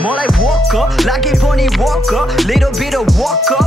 More like walker, like a pony walker, little bit of walker.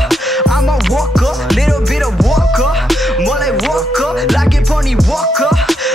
I'm a walker, little bit of walker. More like walker, like a pony walker.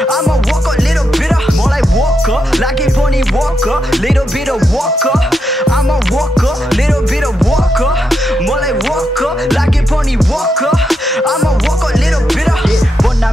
I'm a walker, little bit of. More like walker, like a pony walker, little bit of walker.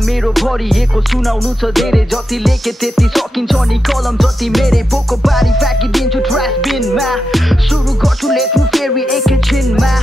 मेरो भरिएको सुनाउनु छ धेरै। जति लेखे त्यति सकिन्छ नि कलम जति मेरै बोको पारी फ्याँकिदिन्छु ट्रास बिनमा सुरु गर्छु लेख्नु फेरि एकैछिनमा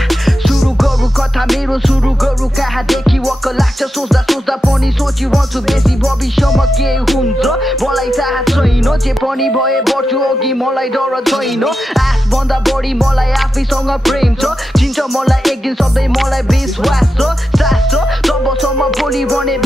सुरु गरौँ कथा मेरो सुरु गरौँ कहाँदेखि वक्क लाग्छ। सोच्दा सोच्दा पनि सोचिरहन्छु बेसी भविष्यमा के हुन्छ। मलाई थाहा छैन जे पनि भए बढ्छु अघि मलाई डर छैन। आसभन्दा बढी मलाई आफैसँग प्रेम छ। चिन्छ मलाई एक दिन सधैँ मलाई विश्वास छ सास छ। जबसम्म बोलिरहने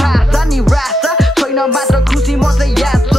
भाषा निराशा छैन मात्र खुसी मात्रै याद छ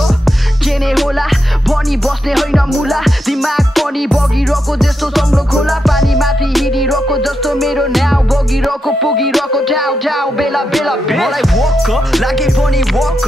के नै होला भनी बस्ने होइन मुला। दिमाग पनि बगिरहेको जस्तो सङ्लो खोला। पानी माथि हिँडिरहेको जस्तो मेरो नाउ बगिरहेको पुगिरहेको ठाउँ ठाउँ बेला बेला मलाई वक लागे पनि वक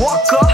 walker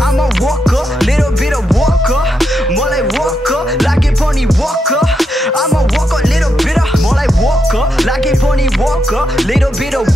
I'm a walker little bit of walker मलाई वक लागे पनि a walker little bit of मलाई वक लागे पनि walker little bit of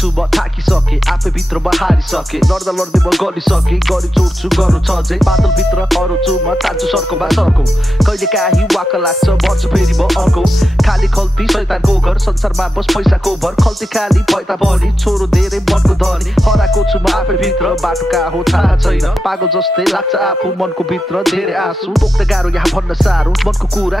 छु म थाकिसके आफै भित्रमा हारिसके लड्दा लड्दै म गरिसके गरी चोर्छु गर्नु छ झै बादलभित्र अरू छु म तान्छु सर्कोमा सर्को कहिले काहीँ वाक्क लाग्छ भन्छु फेरि म अर्को खाली खल्ती सैतानको घर संसारमा बस पैसाको भर खल्ती खाली पैता बढी छोरो धेरै मनको धनी हराएको छु म आफै भित्र बाटो कहाँ हो थाहा छैन पागल जस्तै लाग्छ आफू मनको भित्र धेरै आँसु बोक्न गाह्रो यहाँ भन्न साह्रो मनको कुरा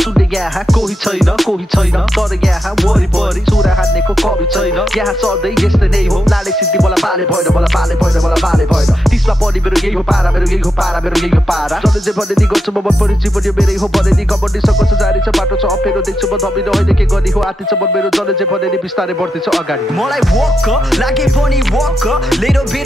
सुन्ने यहाँ कोही छैन कोही छैन तर यहाँ वरिपरि चुरा हान्नेको कवि छैन यहाँ सधैँ यस्तै नै हो लाले सिद्धि मलाई बाले भएन मलाई बाले भएन मलाई बाले भएन तिसमा पनि मेरो यही हो पारा मेरो यही हो पारा मेरो यही हो पारा जसले जे भने नि गर्छु म मन परि जीवन यो मेरै हो भने नि कबड्डीसँग छ जारी छ बाटो छ अप्ठ्यारो देख्छु म धमिलो होइन के गर्ने हो आति छ मन मेरो जसले जे भने नि बिस्तारै बढ्दैछ अगाडि मलाई walker लागे पनि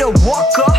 of walker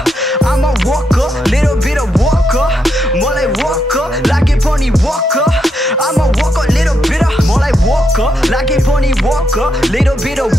I'm a walker little bit of walker मलाई walker लागे पनि a walker little bit of मलाई walker लागे पनि walker little bit of